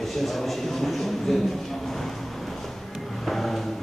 Geçen sene şey çok güzel.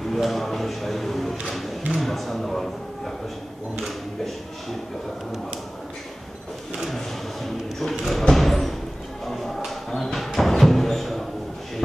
İbrahim abi şahit oluyor şimdi. Hasan da vardı. Yaklaşık 14-25 kişi katılım vardı. Çok güzel katılım. Ama şey.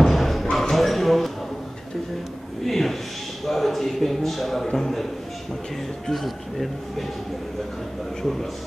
Davetiye ben dışarılara göndermiş. Makinede düz tutuyorum. Vekilleri ve kanıtları şurası.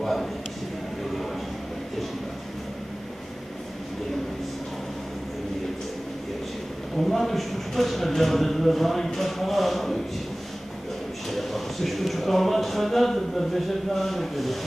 Vali, sivil, belediye Onlar üç buçukta çıkacağız dediler. Bana bana Böyle bir şey. Bir şey yapalım. Üç buçukta onlar çıkacağız dediler. Beşe falan bekledik.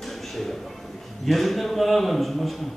Böyle bir şey yapalım dedik. Yerinde karar vermişim başkanım.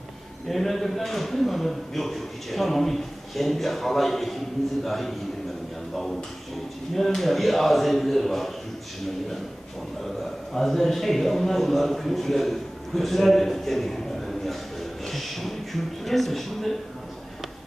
Falan yok değil mi öyle? Yok yok hiç öyle. Tamam iyi. Kendi halay ekibimizi dahi giydirmedim yani davul şey için. Yerinde yap. Bir Azeriler var Türk dışından gelen. Onlara da Azeri şey de onlar onlar kültürel Kültürel- kendi kültürlerini yaptığı. Şimdi kültürel de şimdi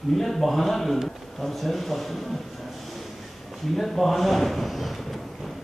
millet bahane arıyor. Tabii senin tatlın? Millet bahane arıyor.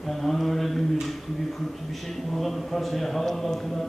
Yani hani öyle bir müzikli, bir kültü, bir şey, burada bir parçaya halal altına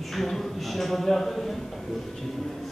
iş olur, iş yapacağı derken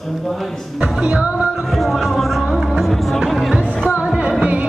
sen daha iyisin. Yanar kururum Meskanemiye Allahu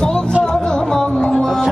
sultanım Allah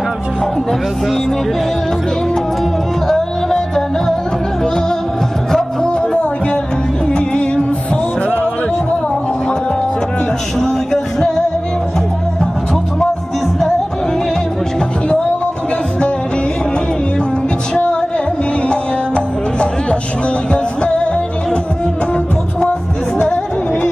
Nefsimi bildim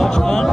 Başkan.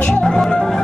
去。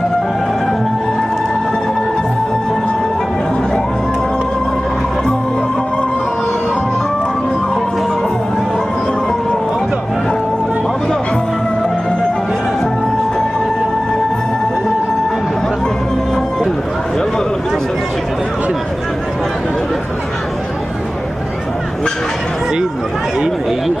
Eğilme, eğilme, eğilme.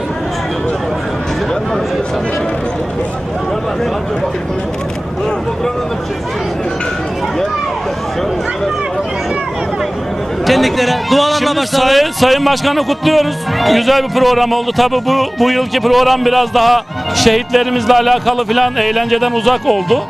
Şenliklere dualarla Şimdi başlayalım. sayın, sayın Başkan'ı kutluyoruz. Güzel bir program oldu. Tabii bu, bu yılki program biraz daha şehitlerimizle alakalı filan eğlenceden uzak oldu.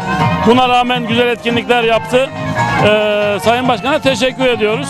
Buna rağmen güzel etkinlikler yaptı. Ee, Sayın Başkan'a teşekkür ediyoruz.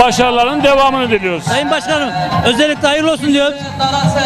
Başarıların devamını diliyoruz. Sayın Başkanım özellikle hayırlı olsun diyoruz.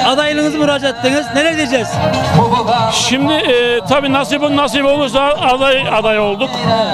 Adaylığınızı müracaat ettiniz. Neler diyeceğiz? Şimdi e, tabii nasibin nasip olursa aday aday olduk.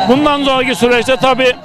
Bundan sonraki süreçte tabii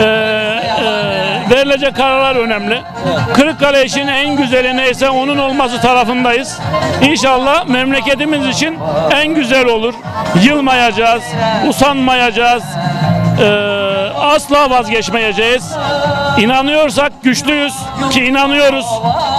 e, e, verilecek kararlar önemli. Kırıkkale için en güzeli neyse onun olması tarafındayız. İnşallah memleketimiz için en güzel olur. Yılmayacağız, usanmayacağız. e, asla vazgeçmeyeceğiz. İnanıyorsak güçlüyüz ki inanıyoruz.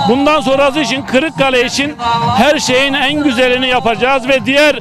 Bundan sonrası için Kırıkkale için her şeyin en güzelini yapacağız ve diğer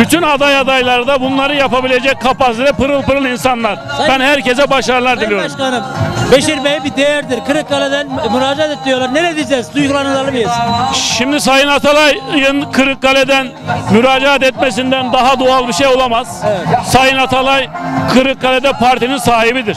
bütün aday adayları da bunları yapabilecek kapasite pırıl pırıl insanlar. Ben herkese başarılar Sayın diliyorum. Başkanım Beşir Bey bir değerdir. Kırıkkale'den müracaat et diyorlar. Neler diyeceğiz? Duygularınızı alır mıyız? Şimdi Sayın Atalay'ın Kırıkkale'den müracaat etmesinden daha doğal bir şey olamaz. Sayın Atalay Kırıkkale'de partinin sahibidir.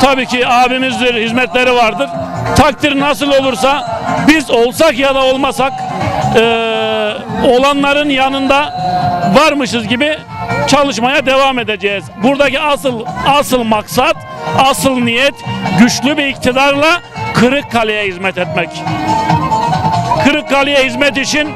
Tabii ki abimizdir, hizmetleri vardır. Takdir nasıl olursa biz olsak ya da olmasak eee, olanların yanında varmışız gibi çalışmaya devam edeceğiz. Buradaki asıl asıl maksat, asıl niyet güçlü bir iktidarla Kırıkkale'ye hizmet etmek. Kırıkkale'ye hizmet için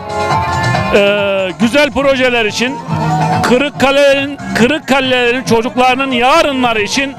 eee, güzel projeler için Kırıkkale'nin Kırıkkale'lerin çocuklarının yarınları için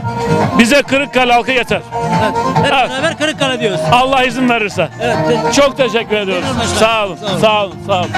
bize Kırıkkale halkı yeter. Evet. Hep Evet. beraber Kırıkkale diyoruz. Allah izin verirse. Evet. te- Çok teşekkür ediyoruz. Sağ olun. Sağ olun. Sağ olun. Sağ olun.